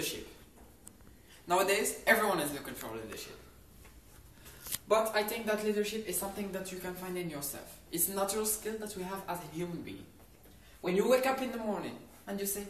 leadership. Nowadays, everyone is looking for leadership. But I think that leadership is something that you can find in yourself. It's a natural skill that we have as a human being. When you wake up in the morning and you say,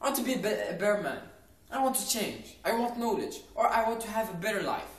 I want to be a bearman, I want to change, I want knowledge, or I want to have a better life.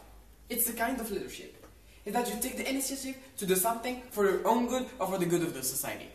It's the kind of leadership. It's that you take the initiative to do something for your own good or for the good of the society.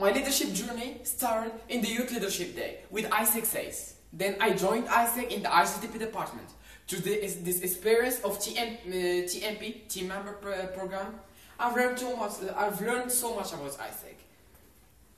My leadership journey started in the Youth Leadership Day with AIESEC SAISS. Then I joined AIESEC in the ICTP department. Through this, experience of TM, uh, TMP, Team Member Program, I've learned so much. I've learned so much about AIESEC.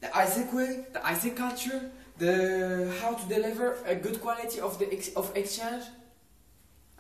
The AIESEC way, the AIESEC culture, the how to deliver a good quality of the ex, of exchange,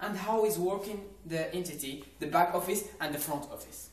and how is working the entity, the back office and the front office.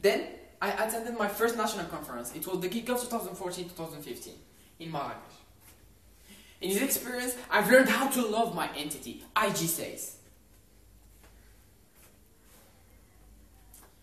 Then I attended my first national conference. It was the Kickoff 2014-2015 in Marrakesh. In this experience, I've learned how to love my entity, IG SAISS.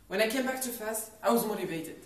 When I came back to FAS, I was motivated.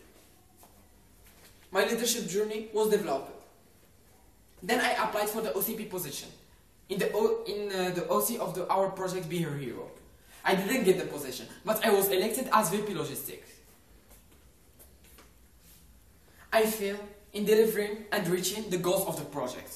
My leadership journey was developed. Then I applied for the OCP position in the o- in uh, the OC of the our project Be Hero. I didn't get the position, but I was elected as VP Logistics. I feel in delivering and reaching the goals of the project.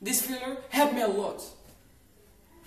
This failure helped me a lot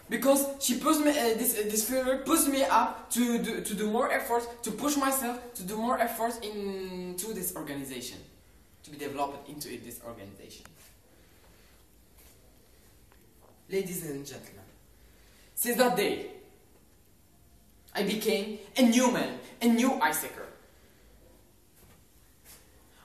because she pushed me. Uh, this uh, this failure pushed me up to do, to do more effort, to push myself to do more effort into this organization, to be developed into this organization. Ladies and gentlemen, since that day, I became a new man, a new AIESECer.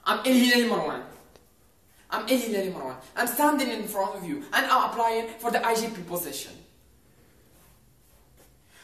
I'm El Hilali Marouane. I'm El Hilali Marouane. I'm standing in front of you and I'm applying for the IGP position.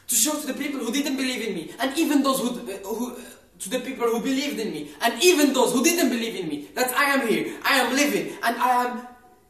To show to the people who didn't believe in me and even those who, uh, who uh, to the people who believed in me and even those who didn't believe in me that I am here, I am living and I am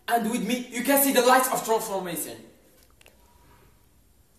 and with me you can see the light of transformation.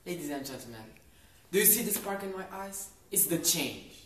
Ladies and gentlemen, do you see the spark in my eyes? It's the change.